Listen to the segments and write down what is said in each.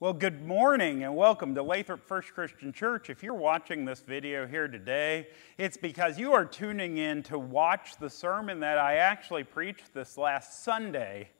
Well, good morning and welcome to Lathrop First Christian Church. If you're watching this video here today, it's because you are tuning in to watch the sermon that I actually preached this last Sunday.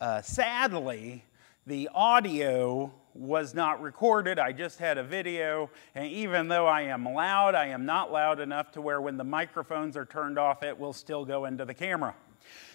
Uh, sadly, the audio was not recorded. I just had a video, and even though I am loud, I am not loud enough to where when the microphones are turned off, it will still go into the camera.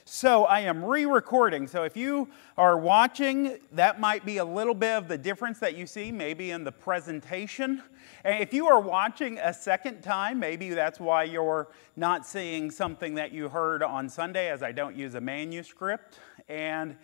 So I am re recording. So if you are watching, that might be a little bit of the difference that you see maybe in the presentation. And if you are watching a second time, maybe that's why you're not seeing something that you heard on Sunday, as I don't use a manuscript. And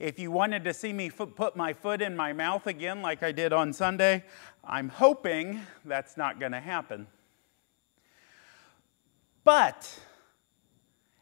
if you wanted to see me put my foot in my mouth again, like I did on Sunday, I'm hoping that's not going to happen. But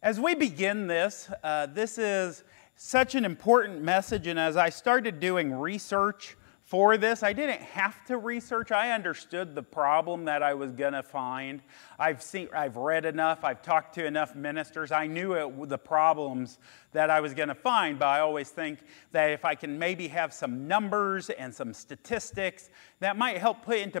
as we begin this, uh, this is such an important message, and as I started doing research for this, I didn't have to research. I understood the problem that I was going to find. I've seen, I've read enough. I've talked to enough ministers. I knew it, the problems that I was going to find. But I always think that if I can maybe have some numbers and some statistics, that might help put into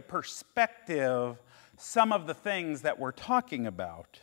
perspective some of the things that we're talking about.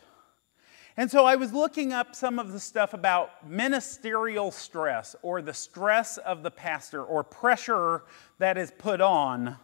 And so I was looking up some of the stuff about ministerial stress or the stress of the pastor or pressure that is put on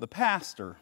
the pastor.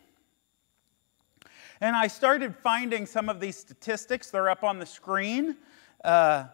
And I started finding some of these statistics. They're up on the screen. Uh,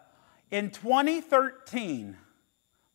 in 2013,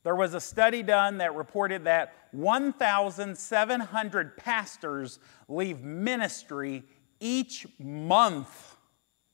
there was a study done that reported that 1,700 pastors leave ministry each month.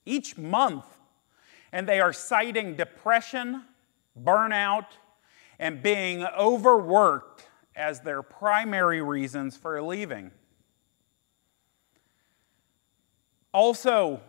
Each month and they are citing depression, burnout, and being overworked as their primary reasons for leaving. Also,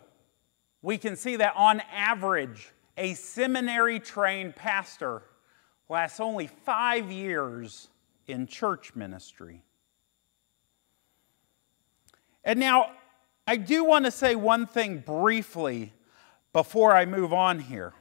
we can see that on average, a seminary trained pastor lasts only five years in church ministry. And now, I do want to say one thing briefly before I move on here?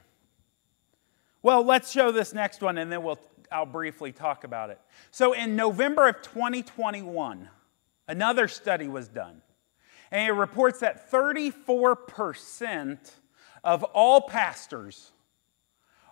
Well, let's show this next one and then we'll, I'll briefly talk about it. So, in November of 2021, another study was done, and it reports that 34% of all pastors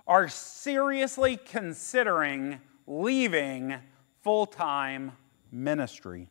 are seriously considering leaving full time ministry.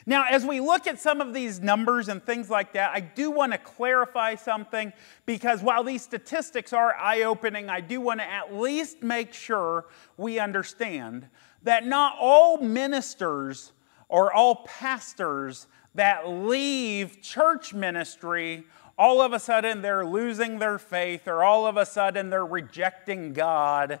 Now, as we look at some of these numbers and things like that, I do want to clarify something because while these statistics are eye opening, I do want to at least make sure we understand that not all ministers or all pastors that leave church ministry all of a sudden they're losing their faith or all of a sudden they're rejecting God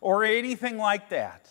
or anything like that.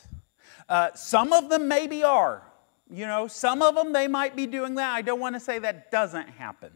Uh, some of them maybe are. You know, some of them, they might be doing that. I don't want to say that doesn't happen.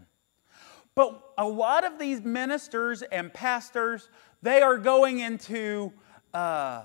But a lot of these ministers and pastors, they are going into uh,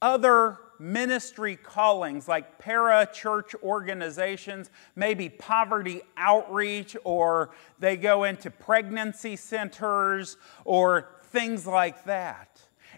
other ministry callings like para church organizations, maybe poverty outreach, or they go into pregnancy centers or things like that.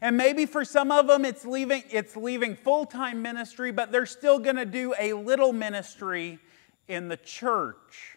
And maybe for some of them it's leaving, it's leaving full-time ministry, but they're still going to do a little ministry in the church.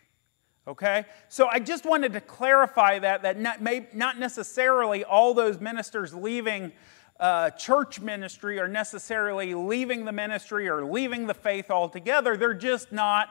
Okay? So I just wanted to clarify that, that not, may, not necessarily all those ministers leaving uh, church ministry are necessarily leaving the ministry or leaving the faith altogether. They're just not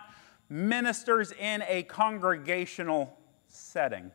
ministers in a congregational setting.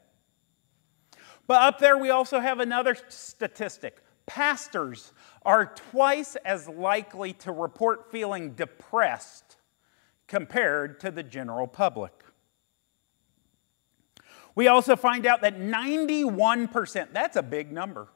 But up there, we also have another statistic pastors are twice as likely to report feeling depressed compared to the general public. We also find out that 91%, that's a big number,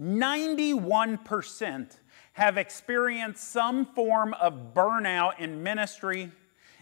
91% have experienced some form of burnout in ministry,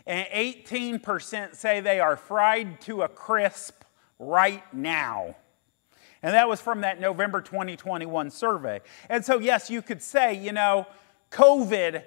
and 18% say they are fried to a crisp right now. And that was from that November 2021 survey. And so, yes, you could say, you know, COVID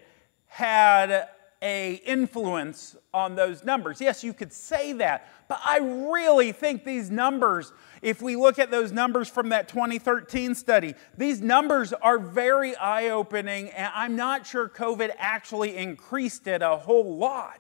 had a influence on those numbers. Yes, you could say that, but I really think these numbers, if we look at those numbers from that 2013 study, these numbers are very eye opening, and I'm not sure COVID actually increased it a whole lot.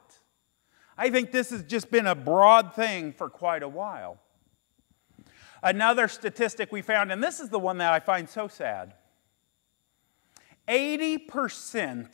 I think this has just been a broad thing for quite a while. Another statistic we found, and this is the one that I find so sad 80%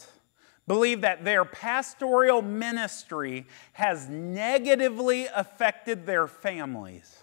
believe that their pastoral ministry has negatively affected their families.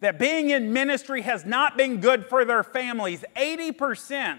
That being in ministry has not been good for their families. 80%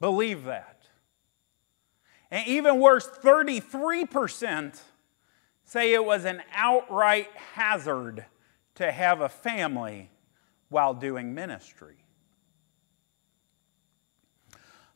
believe that. And even worse, 33% say it was an outright hazard to have a family while doing ministry.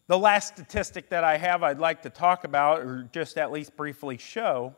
The last statistic that I have I'd like to talk about, or just at least briefly show,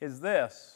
is this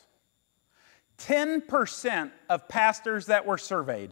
10% of pastors that were surveyed,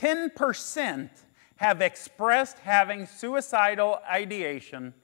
10% have expressed having suicidal ideation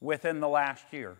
within the last year.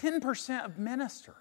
10% of ministers.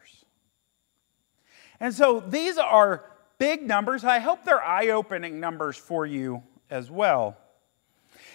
And so these are big numbers. I hope they're eye opening numbers for you as well.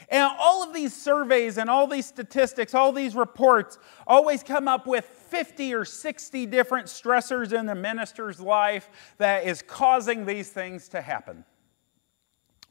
And all of these surveys and all these statistics, all these reports always come up with 50 or 60 different stressors in the minister's life that is causing these things to happen.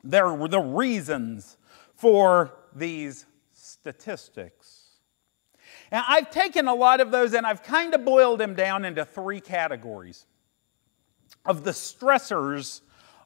They're the reasons for these statistics. And I've taken a lot of those and I've kind of boiled them down into three categories of the stressors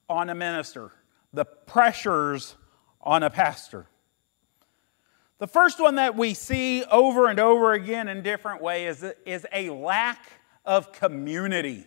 on a minister, the pressures on a pastor. The first one that we see over and over again in different ways is, is a lack of community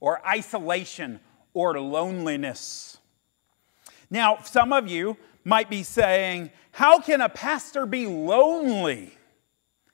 or isolation or loneliness. Now, some of you might be saying, How can a pastor be lonely?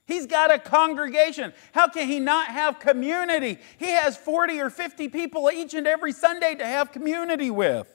He's got a congregation. How can he not have community? He has 40 or 50 people each and every Sunday to have community with.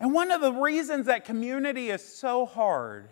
And one of the reasons that community is so hard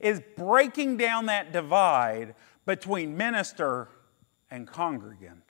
is breaking down that divide between minister and congregant.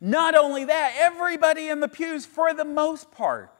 Not only that, everybody in the pews, for the most part,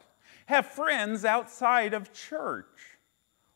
have friends outside of church.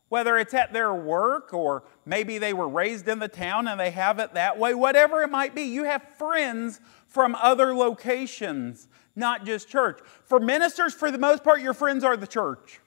Whether it's at their work or maybe they were raised in the town and they have it that way, whatever it might be, you have friends from other locations, not just church. For ministers, for the most part, your friends are the church.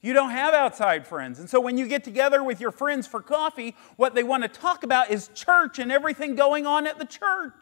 You don't have outside friends. And so when you get together with your friends for coffee, what they want to talk about is church and everything going on at the church.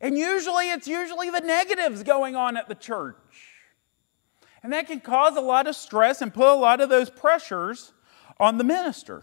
And usually it's usually the negatives going on at the church. And that can cause a lot of stress and put a lot of those pressures on the minister.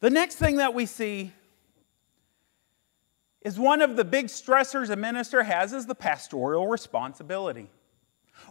The next thing that we see is one of the big stressors a minister has is the pastoral responsibility.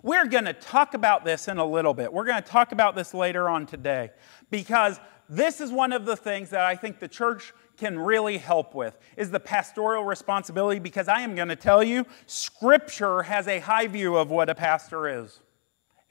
We're going to talk about this in a little bit. We're going to talk about this later on today because this is one of the things that I think the church can really help with is the pastoral responsibility because I am going to tell you scripture has a high view of what a pastor is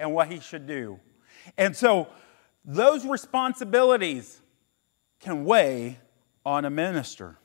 and what he should do. And so those responsibilities can weigh on a minister.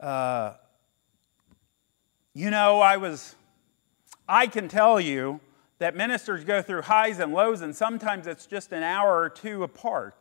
Uh, you know, I was, I can tell you that ministers go through highs and lows, and sometimes it's just an hour or two apart.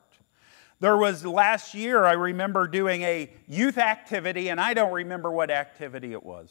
There was last year, I remember doing a youth activity, and I don't remember what activity it was.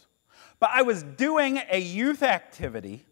But I was doing a youth activity,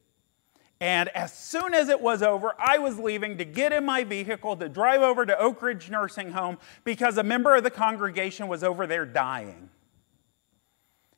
and as soon as it was over, I was leaving to get in my vehicle to drive over to Oak Ridge Nursing Home because a member of the congregation was over there dying.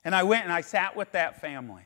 And I went and I sat with that family.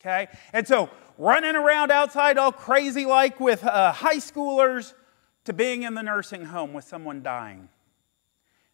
Okay? And so, running around outside all crazy like with uh, high schoolers to being in the nursing home with someone dying.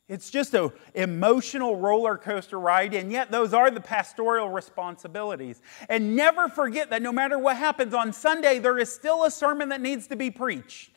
It's just an emotional roller coaster ride, and yet those are the pastoral responsibilities. And never forget that no matter what happens on Sunday, there is still a sermon that needs to be preached.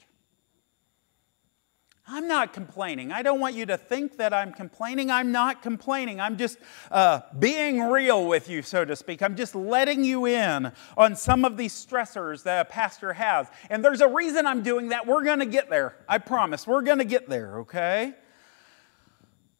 I'm not complaining. I don't want you to think that I'm complaining. I'm not complaining. I'm just uh, being real with you, so to speak. I'm just letting you in on some of these stressors that a pastor has. And there's a reason I'm doing that. We're going to get there. I promise. We're going to get there, okay?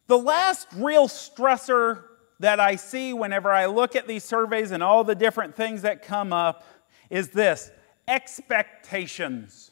The last real stressor that I see whenever I look at these surveys and all the different things that come up is this expectations.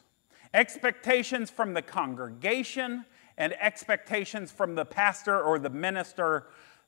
Expectations from the congregation and expectations from the pastor or the minister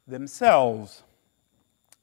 themselves.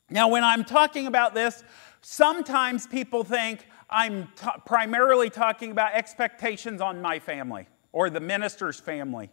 Now, when I'm talking about this, sometimes people think I'm t- primarily talking about expectations on my family or the minister's family.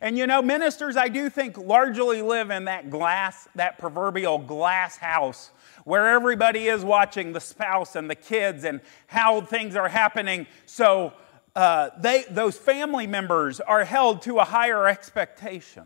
And you know, ministers, I do think largely live in that glass, that proverbial glass house where everybody is watching the spouse and the kids and how things are happening. So uh, they, those family members are held to a higher expectation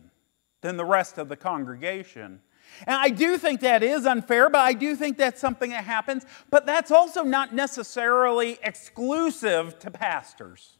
than the rest of the congregation. And I do think that is unfair, but I do think that's something that happens. But that's also not necessarily exclusive to pastors.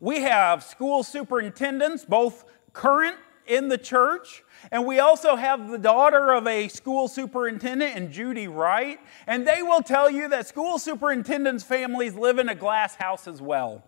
We have school superintendents, both current in the church, and we also have the daughter of a school superintendent, and Judy Wright, and they will tell you that school superintendents' families live in a glass house as well.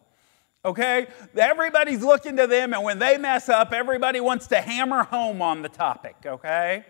Okay? Everybody's looking to them, and when they mess up, everybody wants to hammer home on the topic, okay?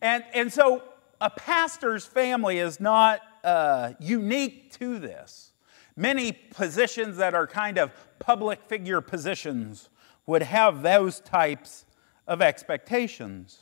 And, and so a pastor's family is not uh, unique to this. Many positions that are kind of public figure positions would have those types of expectations.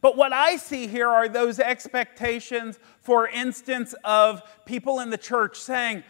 But what I see here are those expectations, for instance, of people in the church saying,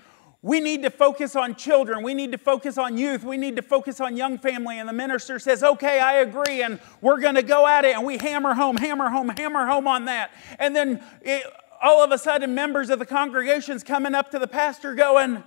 we need to focus on children. We need to focus on youth. We need to focus on young family. And the minister says, okay, I agree. And we're going to go at it. And we hammer home, hammer home, hammer home on that. And then it, all of a sudden, members of the congregation's coming up to the pastor going,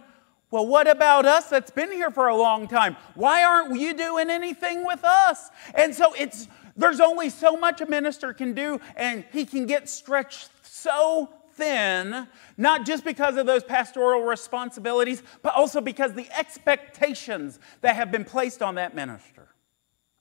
well, what about us that's been here for a long time? Why aren't you doing anything with us? And so it's there's only so much a minister can do, and he can get stretched so thin, not just because of those pastoral responsibilities, but also because the expectations that have been placed on that minister,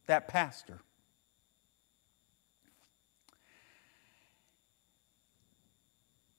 that pastor.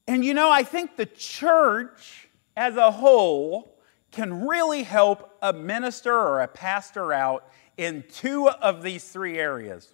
And you know, I think the church as a whole can really help a minister or a pastor out in two of these three areas.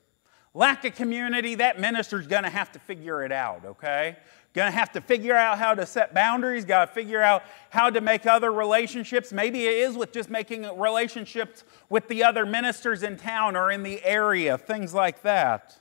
Lack of community, that minister's gonna have to figure it out, okay? Gonna have to figure out how to set boundaries, gotta figure out how to make other relationships. Maybe it is with just making relationships with the other ministers in town or in the area, things like that.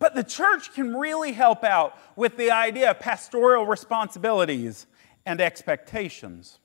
But the church can really help out with the idea of pastoral responsibilities and expectations.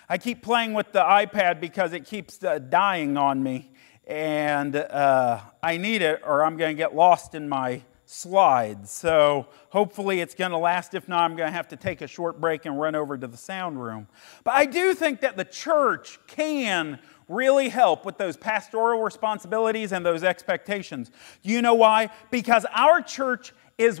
I keep playing with the iPad because it keeps uh, dying on me, and uh, I need it or I'm going to get lost in my slides. So hopefully it's going to last. If not, I'm going to have to take a short break and run over to the sound room. But I do think that the church can really help with those pastoral responsibilities and those expectations. You know why? Because our church is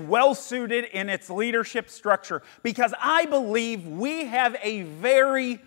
well suited in its leadership structure. Because I believe we have a very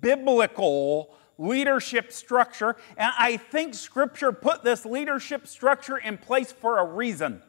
biblical leadership structure, and I think Scripture put this leadership structure in place for a reason.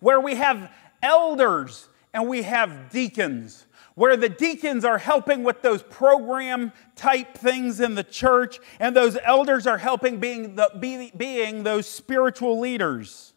Where we have elders and we have deacons where the deacons are helping with those program type things in the church, and those elders are helping being, the, be, being those spiritual leaders,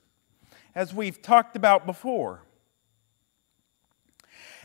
as we've talked about before.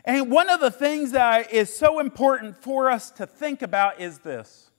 And one of the things that is so important for us to think about is this.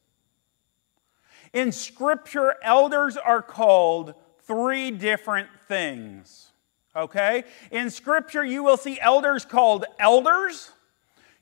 In Scripture, elders are called three different things. Okay? In Scripture, you will see elders called elders,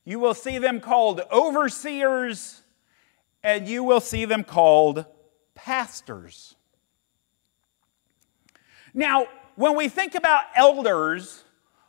you will see them called overseers, and you will see them called pastors. Now, when we think about elders,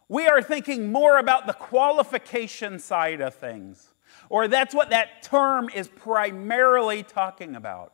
we are thinking more about the qualification side of things, or that's what that term is primarily talking about.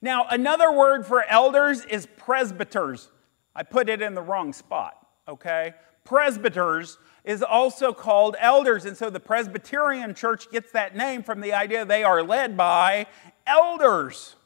Now, another word for elders is presbyters. I put it in the wrong spot, okay? presbyters is also called elders. And so the Presbyterian church gets that name from the idea they are led by elders.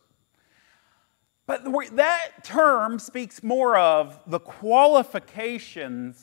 But that term speaks more of the qualifications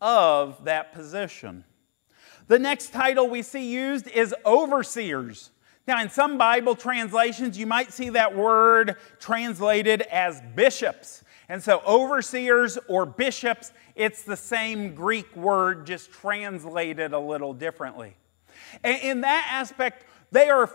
of that position. The next title we see used is overseers. Now, in some Bible translations, you might see that word translated as bishops. And so, overseers or bishops, it's the same Greek word, just translated a little differently. And in that aspect, they are,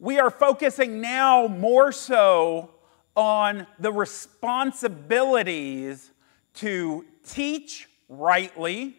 we are focusing now more so on the responsibilities to teach rightly,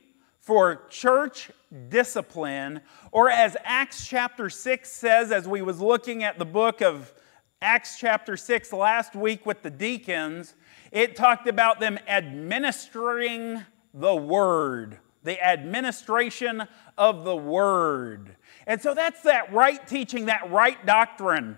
for church discipline, or as Acts chapter 6 says, as we was looking at the book of Acts chapter 6 last week with the deacons, it talked about them administering the word, the administration of the word. And so that's that right teaching, that right doctrine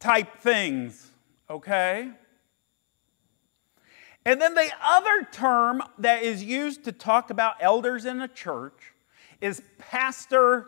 type things, okay? And then the other term that is used to talk about elders in a church is pastor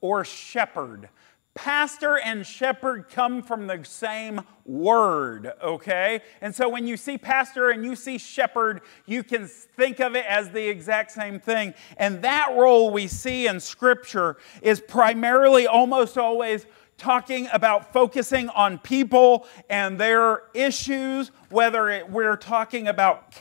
or shepherd. Pastor and shepherd come from the same word, okay? And so when you see pastor and you see shepherd, you can think of it as the exact same thing. And that role we see in Scripture is primarily almost always talking about focusing on people and their issues, whether it, we're talking about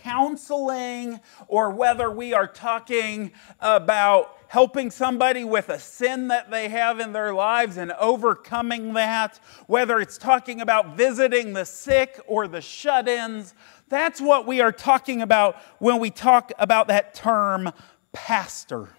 counseling or whether we are talking about helping somebody with a sin that they have in their lives and overcoming that, whether it's talking about visiting the sick or the shut ins. That's what we are talking about when we talk about that term pastor.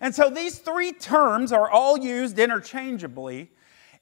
And so these three terms are all used interchangeably,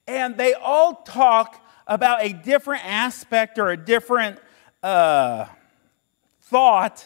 and they all talk about a different aspect or a different uh, thought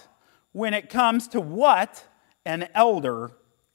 when it comes to what an elder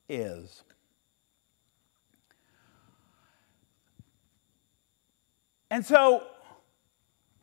is. And so,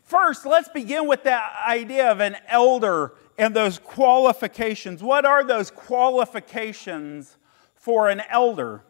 first, let's begin with that idea of an elder and those qualifications. What are those qualifications for an elder.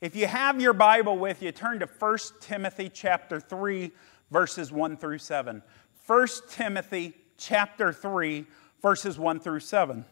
If you have your Bible with you, turn to 1 Timothy chapter 3 verses 1 through 7. 1 Timothy chapter 3 verses 1 through 7.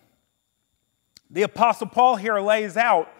The apostle Paul here lays out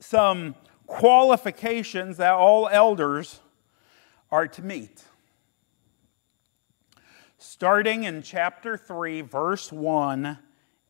some qualifications that all elders are to meet. Starting in chapter 3 verse 1,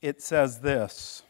it says this: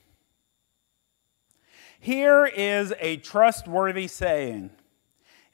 here is a trustworthy saying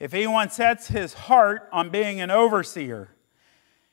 If anyone sets his heart on being an overseer,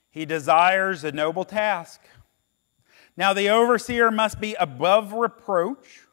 he desires a noble task. Now, the overseer must be above reproach,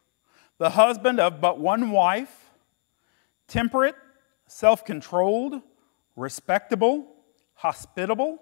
the husband of but one wife, temperate, self controlled, respectable, hospitable,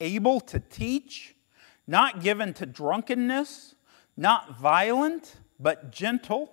able to teach, not given to drunkenness, not violent, but gentle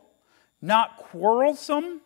not quarrelsome,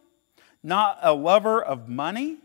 not a lover of money.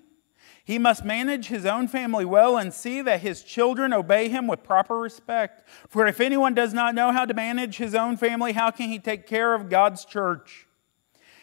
He must manage his own family well and see that his children obey him with proper respect. For if anyone does not know how to manage his own family, how can he take care of God's church?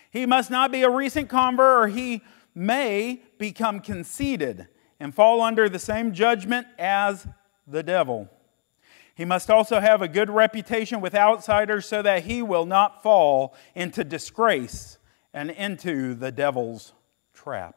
He must not be a recent convert, or he may become conceited and fall under the same judgment as the devil. He must also have a good reputation with outsiders so that he will not fall into disgrace and into the devil's trap.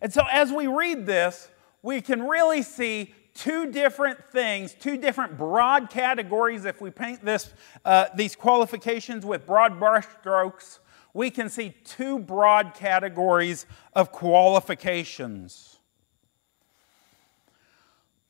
And so, as we read this, we can really see two different things, two different broad categories. If we paint this, uh, these qualifications with broad brushstrokes, we can see two broad categories of qualifications.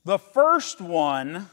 The first one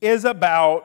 is about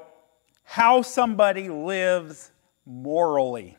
how somebody lives morally.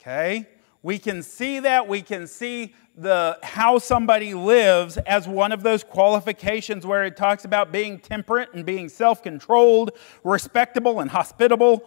Okay? We can see that. We can see the how somebody lives as one of those qualifications where it talks about being temperate and being self-controlled, respectable and hospitable,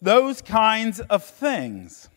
those kinds of things.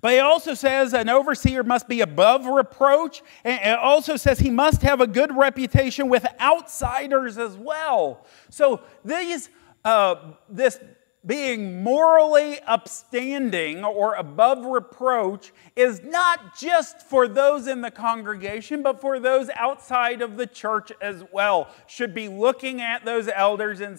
But it also says an overseer must be above reproach. And it also says he must have a good reputation with outsiders as well. So these, uh, this being morally upstanding or above reproach is not just for those in the congregation, but for those outside of the church as well. Should be looking at those elders and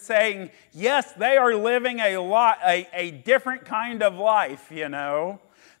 saying, yes, they are living a, lot, a, a different kind of life, you know.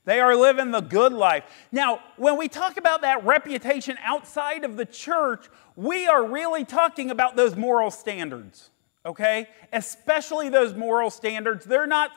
They are living the good life. Now, when we talk about that reputation outside of the church, we are really talking about those moral standards okay? Especially those moral standards. They're not,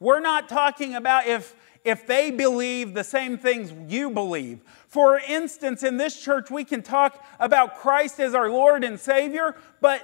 we're not talking about if, if they believe the same things you believe. For instance, in this church, we can talk about Christ as our Lord and Savior, but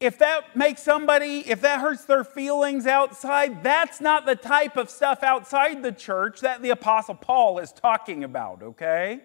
if that makes somebody, if that hurts their feelings outside, that's not the type of stuff outside the church that the Apostle Paul is talking about, okay?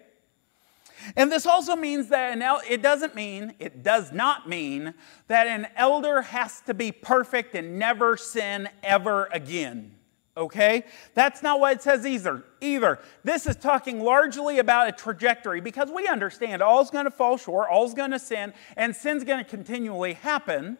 And this also means that an el- it doesn't mean, it does not mean that an elder has to be perfect and never sin ever again. Okay? That's not what it says either. Either. This is talking largely about a trajectory because we understand all's going to fall short, all's going to sin, and sin's going to continually happen.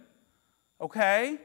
Okay?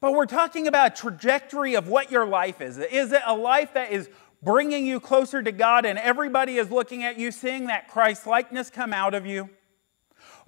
But we're talking about a trajectory of what your life is. Is it a life that is bringing you closer to God and everybody is looking at you, seeing that Christ likeness come out of you?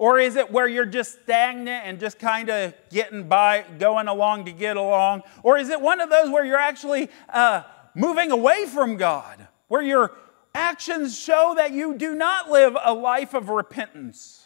Or is it where you're just stagnant and just kind of getting by, going along to get along? Or is it one of those where you're actually uh, moving away from God, where your actions show that you do not live a life of repentance?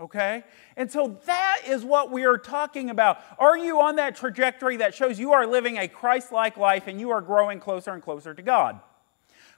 Okay? And so that is what we are talking about. Are you on that trajectory that shows you are living a Christ like life and you are growing closer and closer to God?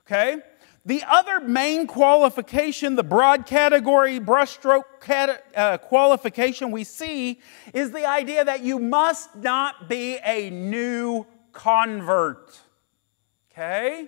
Okay? The other main qualification, the broad category, brushstroke cat, uh, qualification we see is the idea that you must not be a new convert. Okay?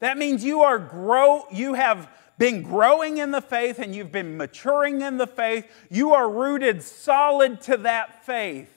That means you are grow you have been growing in the faith and you've been maturing in the faith, you are rooted solid to that faith.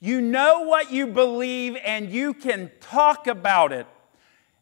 You know what you believe and you can talk about it.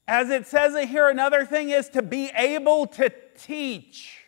As it says it here, another thing is to be able to teach.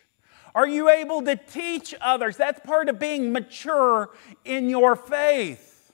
Are you able to teach others? That's part of being mature in your faith.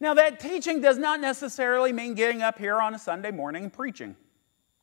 Now, that teaching does not necessarily mean getting up here on a Sunday morning and preaching,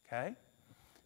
okay?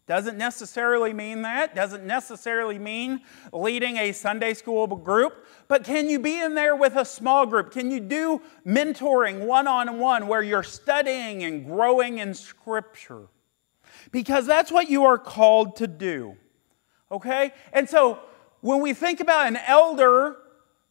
Doesn't necessarily mean that, doesn't necessarily mean leading a Sunday school group, but can you be in there with a small group? Can you do mentoring one on one where you're studying and growing in Scripture? Because that's what you are called to do. Okay? And so when we think about an elder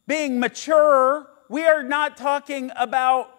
being mature, we are not talking about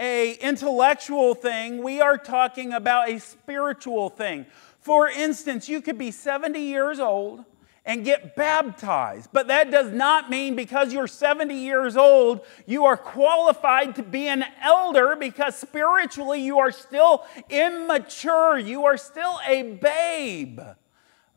a intellectual thing, we are talking about a spiritual thing. For instance, you could be 70 years old and get baptized, but that does not mean because you're 70 years old, you are qualified to be an elder because spiritually you are still immature. You are still a babe.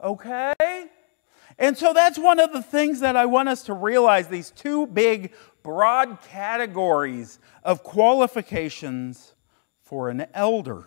Okay? And so that's one of the things that I want us to realize these two big, broad categories of qualifications for an elder.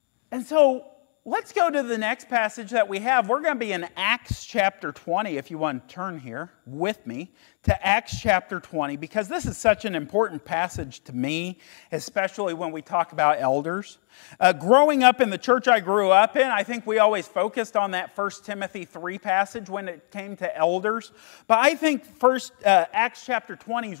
And so let's go to the next passage that we have. We're going to be in Acts chapter 20, if you want to turn here with me to Acts chapter 20, because this is such an important passage to me, especially when we talk about elders. Uh, growing up in the church I grew up in, I think we always focused on that 1 Timothy 3 passage when it came to elders. But I think first, uh, Acts chapter 20 is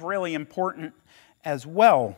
really important as well.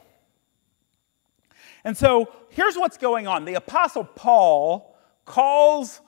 And so here's what's going on the Apostle Paul calls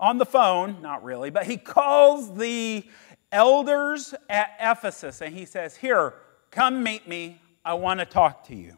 on the phone, not really, but he calls the elders at Ephesus and he says, Here, come meet me. I want to talk to you.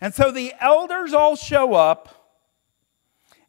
And so the elders all show up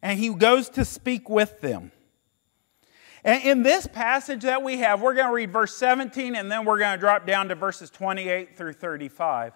and he goes to speak with them. And in this passage that we have, we're going to read verse 17 and then we're going to drop down to verses 28 through 35.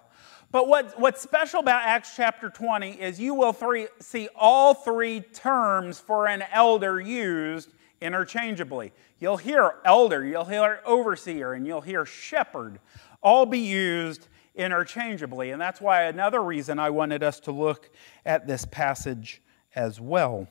But what, what's special about Acts chapter 20 is you will three, see all three terms for an elder used interchangeably. You'll hear elder, you'll hear overseer, and you'll hear shepherd all be used interchangeably. And that's why another reason I wanted us to look at this passage as well.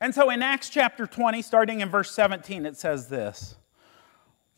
And so in Acts chapter 20, starting in verse 17, it says this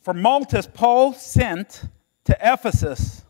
For Miletus, Paul sent to Ephesus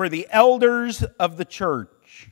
for the elders of the church.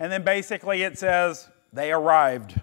And then basically it says, they arrived.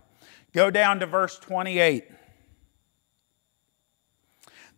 Go down to verse 28.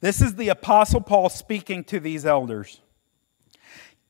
This is the Apostle Paul speaking to these elders.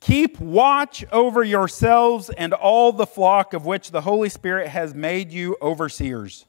Keep watch over yourselves and all the flock of which the Holy Spirit has made you overseers.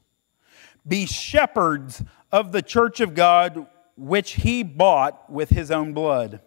Be shepherds of the church of God, which he bought with his own blood.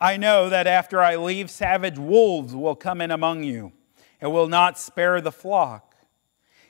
I know that after I leave, savage wolves will come in among you and will not spare the flock.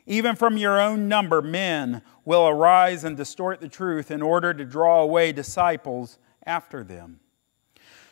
Even from your own number, men will arise and distort the truth in order to draw away disciples after them.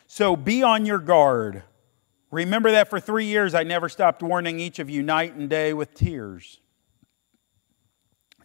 So be on your guard. Remember that for three years I never stopped warning each of you night and day with tears.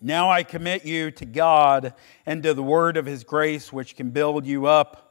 Now I commit you to God and to the word of his grace, which can build you up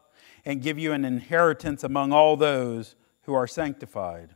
and give you an inheritance among all those who are sanctified.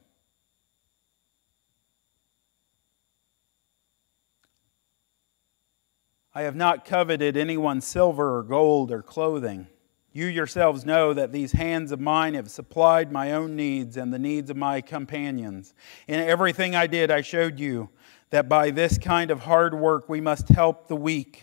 I have not coveted anyone's silver or gold or clothing. You yourselves know that these hands of mine have supplied my own needs and the needs of my companions. In everything I did, I showed you that by this kind of hard work we must help the weak,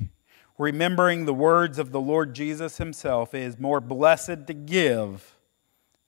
remembering the words of the Lord Jesus himself it is more blessed to give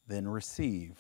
than receive.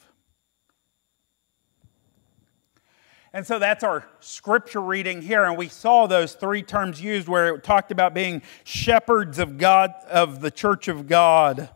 And so that's our scripture reading here. And we saw those three terms used where it talked about being shepherds of God, of the church of God,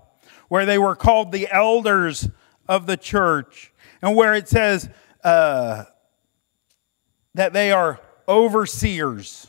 where they were called the elders of the church, and where it says uh, that they are overseers.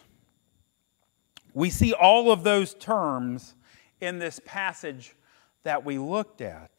We see all of those terms in this passage that we looked at.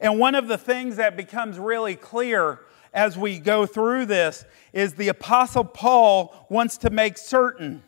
And one of the things that becomes really clear as we go through this is the Apostle Paul wants to make certain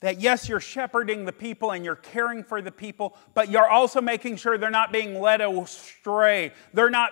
that yes, you're shepherding the people and you're caring for the people, but you're also making sure they're not being led astray. They're not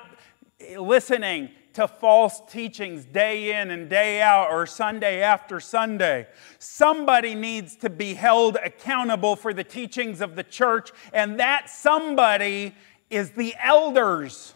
listening to false teachings day in and day out or Sunday after Sunday. Somebody needs to be held accountable for the teachings of the church, and that somebody is the elders.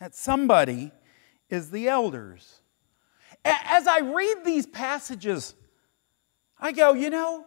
That somebody is the elders. As I read these passages, I go, you know,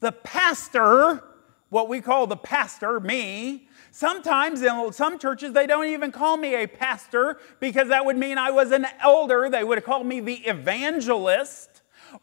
the pastor, what we call the pastor, me, sometimes in some churches they don't even call me a pastor because that would mean I was an elder. They would call me the evangelist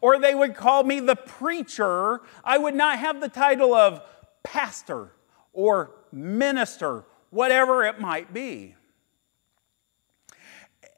or they would call me the preacher. I would not have the title of pastor or minister, whatever it might be.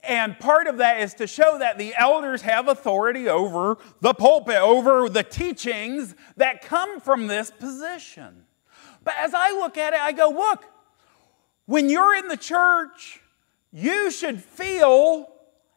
And part of that is to show that the elders have authority over the pulpit, over the teachings that come from this position. But as I look at it, I go, look, when you're in the church, you should feel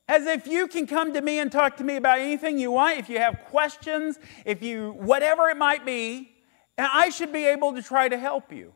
as if you can come to me and talk to me about anything you want, if you have questions, if you, whatever it might be, and I should be able to try to help you.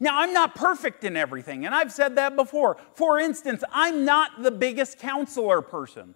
Now, I'm not perfect in everything, and I've said that before. For instance, I'm not the biggest counselor person.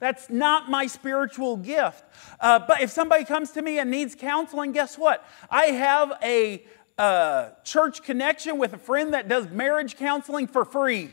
That's not my spiritual gift. Uh, but if somebody comes to me and needs counseling, guess what? I have a uh, church connection with a friend that does marriage counseling for free.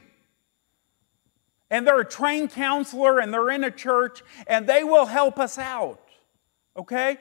And they're a trained counselor and they're in a church and they will help us out. Okay?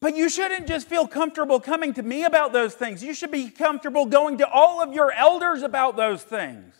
But you shouldn't just feel comfortable coming to me about those things. You should be comfortable going to all of your elders about those things.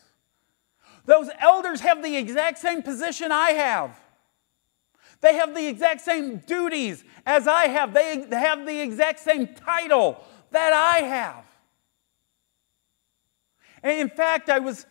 Those elders have the exact same position I have. They have the exact same duties as I have. They have the exact same title that I have. And in fact, I was,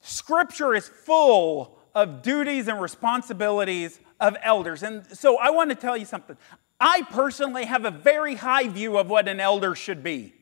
Scripture is full of duties and responsibilities of elders. And so I want to tell you something. I personally have a very high view of what an elder should be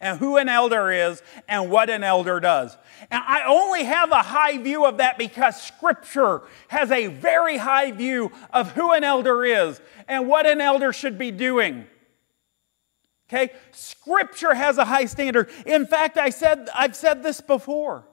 and who an elder is and what an elder does. And I only have a high view of that because Scripture has a very high view of who an elder is and what an elder should be doing. Okay? Scripture has a high standard. In fact, I said I've said this before.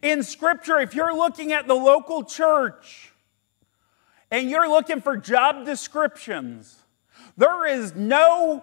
In scripture, if you're looking at the local church and you're looking for job descriptions, there is no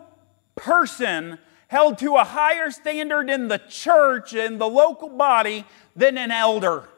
person held to a higher standard in the church, in the local body, than an elder.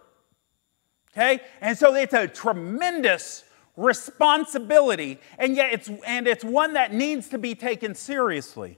Okay? And so it's a tremendous responsibility, and yet it's and it's one that needs to be taken seriously.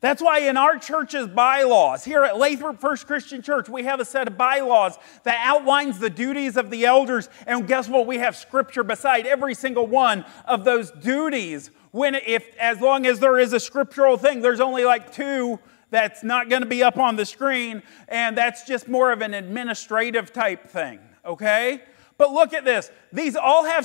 That's why in our church's bylaws, here at Lathrop First Christian Church, we have a set of bylaws that outlines the duties of the elders. And guess what? We have scripture beside every single one of those duties. When if as long as there is a scriptural thing, there's only like two that's not going to be up on the screen, and that's just more of an administrative type thing, okay? But look at this. These all have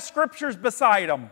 scriptures beside them.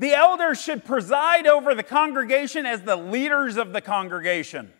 The elders should preside over the congregation as the leaders of the congregation.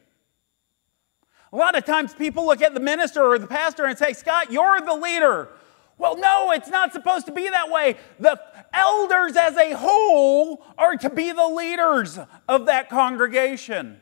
A lot of times people look at the minister or the pastor and say, Scott, you're the leader. Well, no, it's not supposed to be that way. The elders as a whole are to be the leaders of that congregation.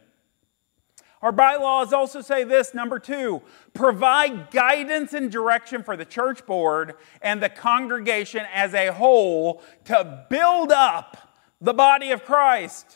Our bylaws also say this number two, provide guidance and direction for the church board and the congregation as a whole to build up the body of Christ.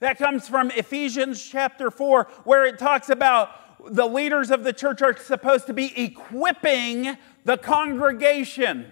That comes from Ephesians chapter 4, where it talks about the leaders of the church are supposed to be equipping the congregation.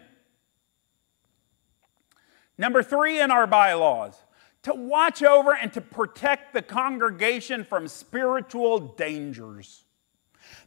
Number three in our bylaws to watch over and to protect the congregation from spiritual dangers.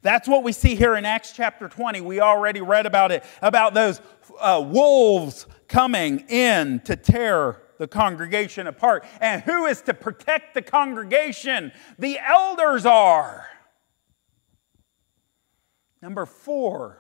That's what we see here in Acts chapter 20. We already read about it, about those uh, wolves coming in to tear the congregation apart. And who is to protect the congregation? The elders are. Number four,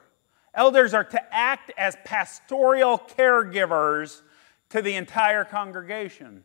elders are to act as pastoral caregivers to the entire congregation.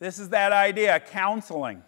This is that idea, counseling.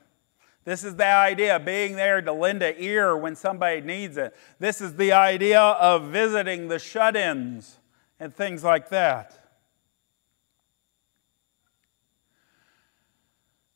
This is the idea of being there to lend an ear when somebody needs it. This is the idea of visiting the shut ins and things like that.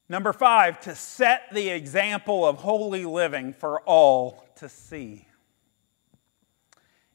Number five, to set the example of holy living for all to see.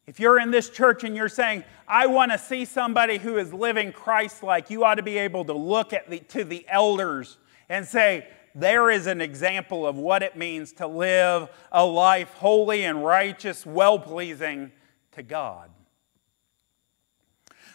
If you're in this church and you're saying, I want to see somebody who is living Christ like, you ought to be able to look at the, to the elders and say, there is an example of what it means to live a life holy and righteous, well pleasing to God.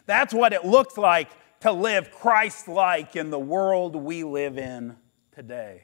That's what it looks like to live Christ like in the world we live in today.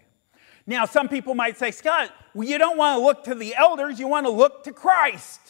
Now, some people might say, Scott, well, you don't want to look to the elders, you want to look to Christ.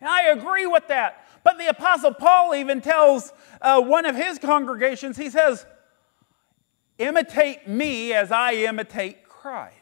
And I agree with that. But the Apostle Paul even tells uh, one of his congregations, he says, Imitate me as I imitate Christ.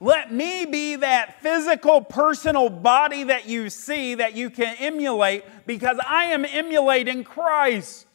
Let me be that physical, personal body that you see that you can emulate because I am emulating Christ.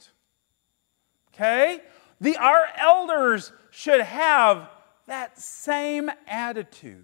Okay? The, our elders should have that same attitude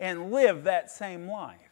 and live that same life.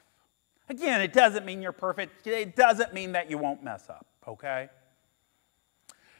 Again, it doesn't mean you're perfect. It doesn't mean that you won't mess up, okay?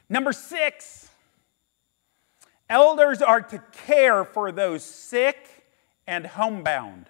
Number six, elders are to care for those sick and homebound.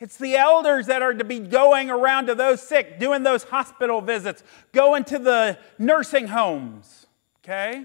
It's the elders that are to be going around to those sick, doing those hospital visits, going to the nursing homes, okay?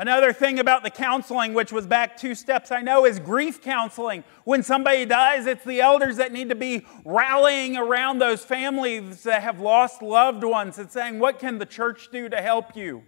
Another thing about the counseling, which was back two steps, I know, is grief counseling. When somebody dies, it's the elders that need to be rallying around those families that have lost loved ones and saying, What can the church do to help you?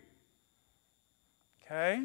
Okay?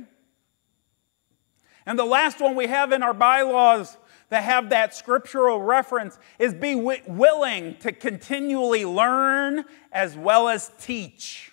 And the last one we have in our bylaws that have that scriptural reference is be w- willing to continually learn as well as teach.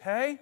Okay?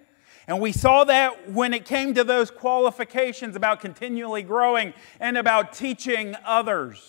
And we saw that when it came to those qualifications about continually growing and about teaching others.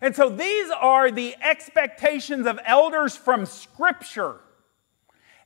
And so these are the expectations of elders from Scripture.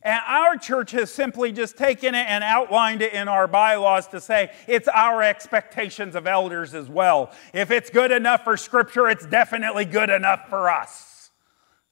And our church has simply just taken it and outlined it in our bylaws to say it's our expectations of elders as well. If it's good enough for Scripture, it's definitely good enough for us.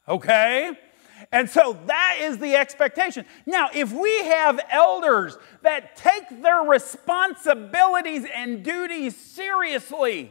Okay? And so that is the expectation. Now, if we have elders that take their responsibilities and duties seriously,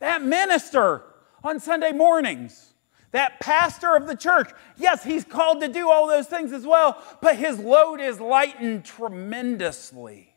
that minister on Sunday mornings, that pastor of the church, yes, he's called to do all those things as well, but his load is lightened tremendously.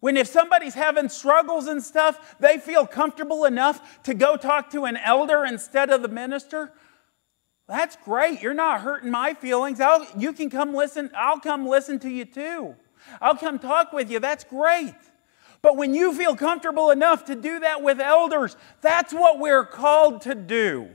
When if somebody's having struggles and stuff, they feel comfortable enough to go talk to an elder instead of the minister. That's great. You're not hurting my feelings. I'll, you can come listen. I'll come listen to you too. I'll come talk with you. That's great. But when you feel comfortable enough to do that with elders, that's what we're called to do.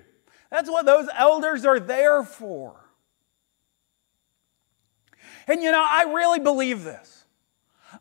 That's what those elders are there for. And you know, I really believe this.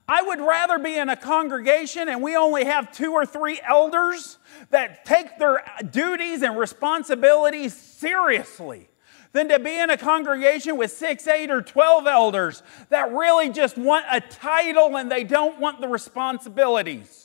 I would rather be in a congregation and we only have two or three elders that take their duties and responsibilities seriously than to be in a congregation with six, eight, or 12 elders that really just want a title and they don't want the responsibilities.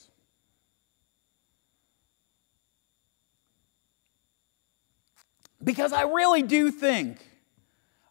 Because I really do think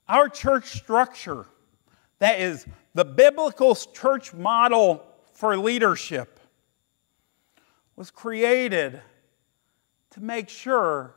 our church structure that is the biblical church model for leadership was created to make sure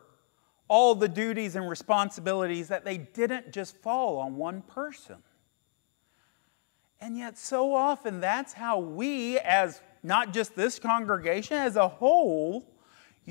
all the duties and responsibilities that they didn't just fall on one person. And yet, so often, that's how we, as not just this congregation, as a whole,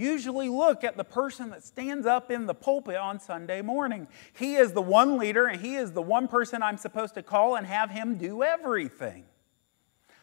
usually look at the person that stands up in the pulpit on Sunday morning. He is the one leader, and he is the one person I'm supposed to call and have him do everything.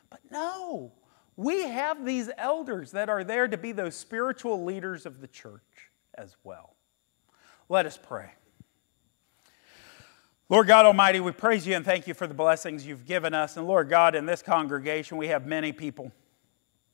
But no, we have these elders that are there to be those spiritual leaders of the church as well. Let us pray. Lord God Almighty, we praise you and thank you for the blessings you've given us. And Lord God, in this congregation, we have many people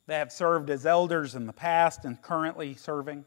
that have served as elders in the past and currently serving.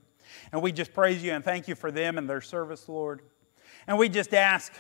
And we just praise you and thank you for them and their service, Lord. And we just ask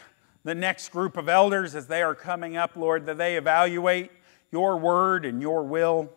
the next group of elders as they are coming up, Lord, that they evaluate your word and your will.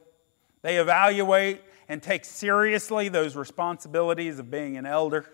They evaluate and take seriously those responsibilities of being an elder.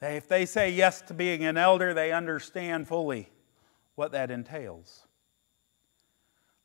They, if they say yes to being an elder, they understand fully what that entails.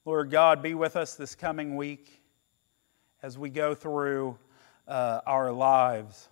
Lord God, be with us this coming week as we go through uh, our lives.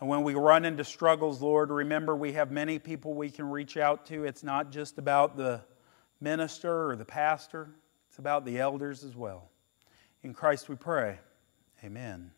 And when we run into struggles, Lord, remember we have many people we can reach out to. It's not just about the minister or the pastor, it's about the elders as well. In Christ we pray. Amen.